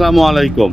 আসসালামু আলাইকুম।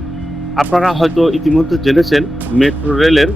আপনারা হয়তো ইতিমধ্যে জেনেছেন, মেট্রো রেলের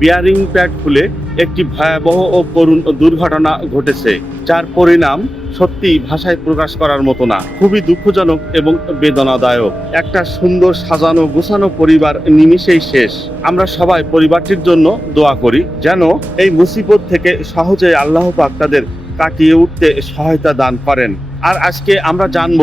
বিয়ারিং প্যাড খুলে একটি ভয়াবহ ও করুণ দুর্ঘটনা ঘটেছে, যার পরিণাম সত্যি ভাষায় প্রকাশ করার মতো না, খুবই দুঃখজনক এবং বেদনাদায়ক। একটা সুন্দর সাজানো গোছানো পরিবার নিমিষেই শেষ। আমরা সবাই পরিবারটির জন্য দোয়া করি যেন এই মুসিবত থেকে সহজে আল্লাহ পাক তাদের কাটিয়ে উঠতে সহায়তা দান করেন। আর আজকে আমরা জানব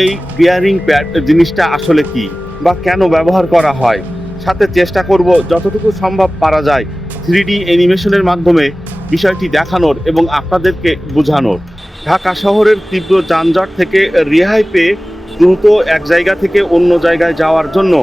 এই বিয়ারিং প্যাড জিনিসটা আসলে কি বা কেন ব্যবহার করা হয়? সাথে চেষ্টা করব যতটুকু সম্ভব পারা যায় থ্রি ডি অ্যানিমেশনের মাধ্যমে বিষয়টি দেখানোর এবং আপনাদেরকে বোঝানোর। ঢাকা শহরের তীব্র যানজট থেকে রেহাই পেয়ে দ্রুত এক জায়গা থেকে অন্য জায়গায় যাওয়ার জন্য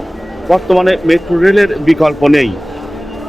বর্তমানে মেট্রো রেলের বিকল্প নেই।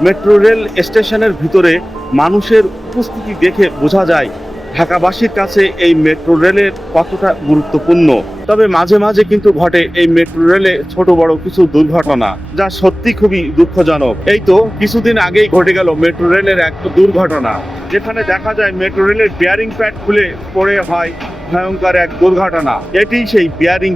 মেট্রো রেল স্টেশনের ভিতরে মানুষের উপস্থিতি দেখে বোঝা যায় ঢাকাবাসীর কাছে এই মেট্রো রেলের কতটা গুরুত্বপূর্ণ? তবে মাঝে মাঝে কিন্তু ঘটে এই মেট্রো রেলে ছোট বড় কিছু দুর্ঘটনা, যা সত্যি খুবই দুঃখজনক। এই তো কিছুদিন আগেই ঘটে গেল মেট্রো রেলের এক দুর্ঘটনা, যেখানে দেখা যায় মেট্রো রেলের বিয়ারিং প্যাড খুলে পড়ে হয় ভয়ঙ্কর এক দুর্ঘটনা। এটি সেই বিয়ারিং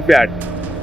প্যাড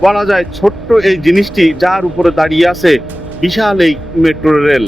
বলা যায় ছোট্ট এই জিনিসটি যার উপরে দাঁড়িয়ে আছে বিশাল এই মেট্রো রেল।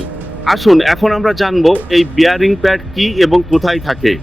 আসুন, এখন আমরা জানব এই বিয়ারিং প্যাড কি এবং কোথায় থাকে।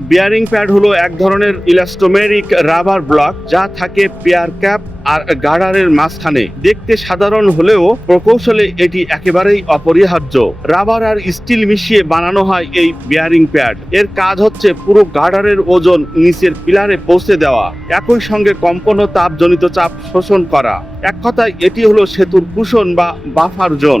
বিয়ারিং প্যাড হলো এক ধরনের ইলাস্টোমেরিক রাবার ব্লক যা থাকে পেয়ার ক্যাপ আর গার্ডারের মাঝখানে দেখতে সাধারণ হলেও প্রকৌশলে এটি একেবারেই অপরিহার্য। রাবার আর স্টিল মিশিয়ে বানানো হয় এই বিয়ারিং প্যাড। এর কাজ হচ্ছে পুরো গার্ডারের ওজন নিচের পিলারে পৌঁছে দেওয়া, একই সঙ্গে কম্পন তাপজনিত চাপ শোষণ করা। এক কথায়, এটি হলো সেতুর কুশন বা বাফার জোন।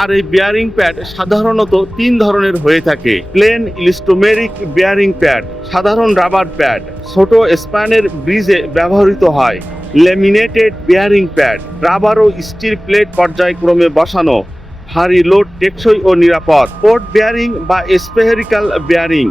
আর এই বিয়ারিং প্যাড সাধারণত তিন ধরনের হয়ে থাকে। প্লেন ইলিস্টোমেরিক বিয়ারিং প্যাড, সাধারণ রাবার প্যাড, ছোট স্প্যানের ব্রিজে ব্যবহৃত হয়। লেমিনেটেড বেয়ারিং প্যাড রাবার ও স্টিল প্লেট পর্যায়ক্রমে বসানো, ভারী লোড টেকসই ও নিরাপদ। পোর্ট বেয়ারিং বা স্পেহেরিক্যাল বেয়ারিং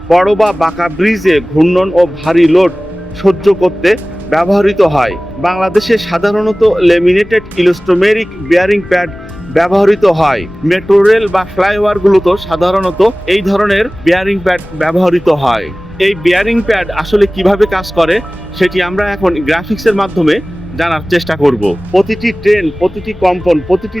বড় বা বাঁকা ব্রিজে ঘূর্ণন ও ভারী লোড সহ্য করতে ব্যবহৃত হয়। বাংলাদেশে সাধারণত লেমিনেটেড ইলাস্টোমেরিক বেয়ারিং প্যাড ব্যবহৃত হয়। মেট্রো রেল বা ফ্লাইওভারগুলোতে সাধারণত এই ধরনের বেয়ারিং প্যাড ব্যবহৃত হয়। এই বিয়ারিং প্যাড আসলে কীভাবে কাজ করে, সেটি আমরা এখন গ্রাফিক্সের মাধ্যমে জানার চেষ্টা করব। প্রতিটি ট্রেন প্রতিটি কম্পন প্রতিটি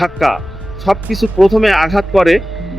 ধাক্কা সবকিছু প্রথমে আঘাত করে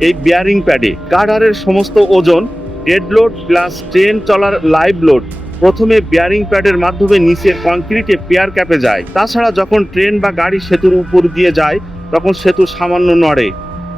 এই বিয়ারিং প্যাডে গার্ডারের সমস্ত ওজন ডেড লোড প্লাস ট্রেন চলার লাইভ লোড প্রথমে বিয়ারিং প্যাডের মাধ্যমে নিচের কংক্রিটে পেয়ার ক্যাপে যায়। তাছাড়া যখন ট্রেন বা গাড়ি সেতুর উপর দিয়ে যায়, তখন সেতু সামান্য নড়ে।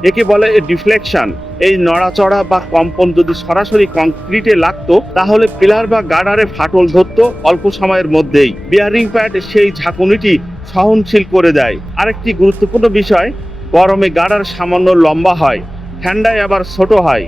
একে বলে ডিফ্লেকশন এই নড়াচড়া বা কম্পন যদি সরাসরি কংক্রিটে লাগতো, তাহলে পিলার বা গার্ডারে ফাটল ধরতো অল্প সময়ের মধ্যেই। বিয়ারিং প্যাড সেই ঝাঁকুনিটি সহনশীল করে দেয়। আরেকটি গুরুত্বপূর্ণ বিষয়, গরমে গার্ডার সামান্য লম্বা হয়, ঠান্ডায় আবার ছোট হয়।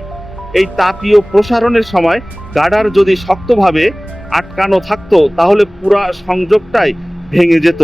এই তাপীয় প্রসারণের সময় গার্ডার যদি শক্তভাবে আটকানো থাকতো, তাহলে পুরা সংযোগটাই ভেঙে যেত।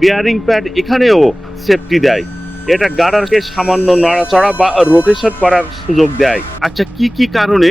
বিয়ারিং প্যাড এখানেও সেফটি দেয়। এটা গার্ডারকে সামান্য নড়াচড়া বা রোটেশন করার সুযোগ দেয়। আচ্ছা কি কি কারণে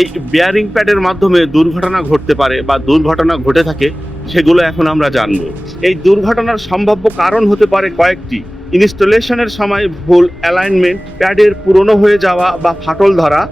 এই বিয়ারিং প্যাডের মাধ্যমে দুর্ঘটনা ঘটতে পারে বা দুর্ঘটনা ঘটে থাকে, সেগুলো এখন আমরা জানব। এই দুর্ঘটনার সম্ভাব্য কারণ হতে পারে কয়েকটি। ইনস্টলেশনের সময় ভুল অ্যালাইনমেন্ট প্যাডের পুরনো হয়ে যাওয়া বা ফাটল ধরা,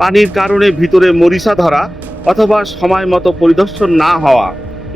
পানির কারণে ভিতরে মরিচা ধরা অথবা সময় মতো পরিদর্শন না হওয়া।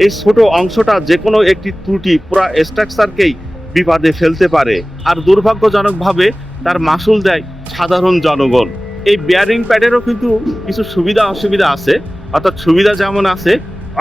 এই ছোট অংশটা যে কোনো একটি ত্রুটি পুরা স্ট্রাকচারকেই বিপদে ফেলতে পারে। আর দুর্ভাগ্যজনকভাবে তার মাসুল দেয় সাধারণ জনগণ। এই বিয়ারিং প্যাডেরও কিন্তু কিছু সুবিধা অসুবিধা আছে। অর্থাৎ সুবিধা যেমন আছে,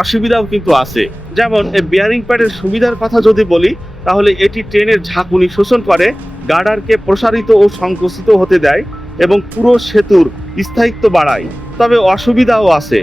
অসুবিধাও কিন্তু আছে। যেমন এই বিয়ারিং প্যাডের সুবিধার কথা যদি বলি, তাহলে এটি ট্রেনের ঝাঁকুনি শোষণ করে, গার্ডারকে প্রসারিত ও সংকুচিত হতে দেয় এবং পুরো সেতুর স্থায়িত্ব বাড়ায়। তবে অসুবিধাও আছে।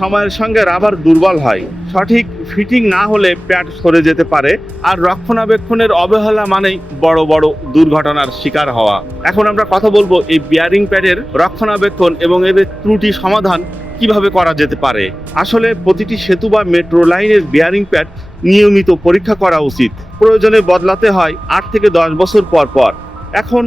সময়ের সঙ্গে রাবার দুর্বল হয়। সঠিক ফিটিং না হলে প্যাড সরে যেতে পারে। আর রক্ষণাবেক্ষণের অবহেলা মানেই বড় বড় দুর্ঘটনার শিকার হওয়া। এখন আমরা কথা বলব এই বিয়ারিং প্যাডের রক্ষণাবেক্ষণ এবং এদের ত্রুটি সমাধান কীভাবে করা যেতে পারে। আসলে প্রতিটি সেতু বা মেট্রো লাইনের বিয়ারিং প্যাড নিয়মিত পরীক্ষা করা উচিত। প্রয়োজনে বদলাতে হয় আট থেকে দশ বছর পর পর। এখন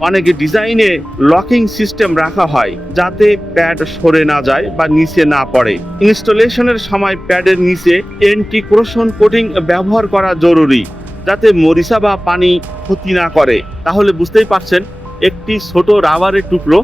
অনেকে ডিজাইনে লকিং সিস্টেম রাখা হয় যাতে প্যাড সরে না যায় বা নিচে না পড়ে। ইনস্টলেশনের সময় প্যাডের নিচে এন্টি ক্রোশন কোটিং ব্যবহার করা জরুরি, যাতে মরিচা বা পানি ক্ষতি না করে। তাহলে বুঝতেই পারছেন একটি ছোট রাবারের টুকরো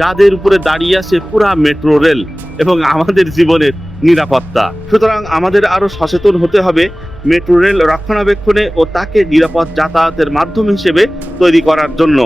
যাদের উপরে দাঁড়িয়ে আছে পুরা মেট্রো রেল এবং আমাদের জীবনের নিরাপত্তা। সুতরাং আমাদের আরও সচেতন হতে হবে মেট্রো রেল রক্ষণাবেক্ষণে ও তাকে নিরাপদ যাতায়াতের মাধ্যম হিসেবে তৈরি করার জন্য।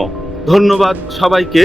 ধন্যবাদ সবাইকে।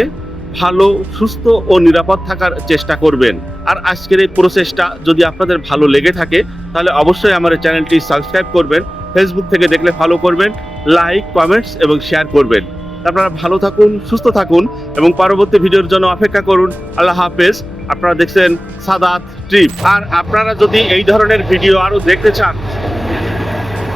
ভালো, সুস্থ ও নিরাপদ থাকার চেষ্টা করবেন। আর আজকের এই প্রসেসটা যদি আপনাদের ভালো লেগে থাকে, তাহলে অবশ্যই আমার চ্যানেলটি সাবস্ক্রাইব করবেন ফেসবুক থেকে দেখলে ফলো করবেন লাইক কমেন্টস এবং শেয়ার করবেন। আপনারা ভালো থাকুন, সুস্থ থাকুন এবং পরবর্তী ভিডিওর জন্য অপেক্ষা করুন। আল্লাহ হাফেজ। আপনারা দেখছেন সাদাত ট্রিপ। আর আপনারা যদি এই ধরনের ভিডিও আরও দেখতে চান,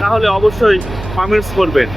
তাহলে অবশ্যই কমেন্টস করবেন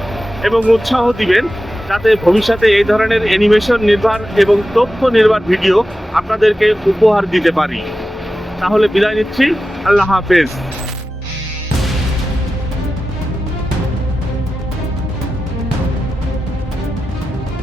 এবং উৎসাহ দিবেন যাতে ভবিষ্যতে এই ধরনের অ্যানিমেশন নির্ভর এবং তথ্য নির্ভর ভিডিও আপনাদেরকে উপহার দিতে পারি। তাহলে বিদায় নিচ্ছি। আল্লাহ হাফেজ।